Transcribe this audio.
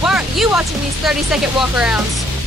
Why aren't you watching these 30 second walkarounds?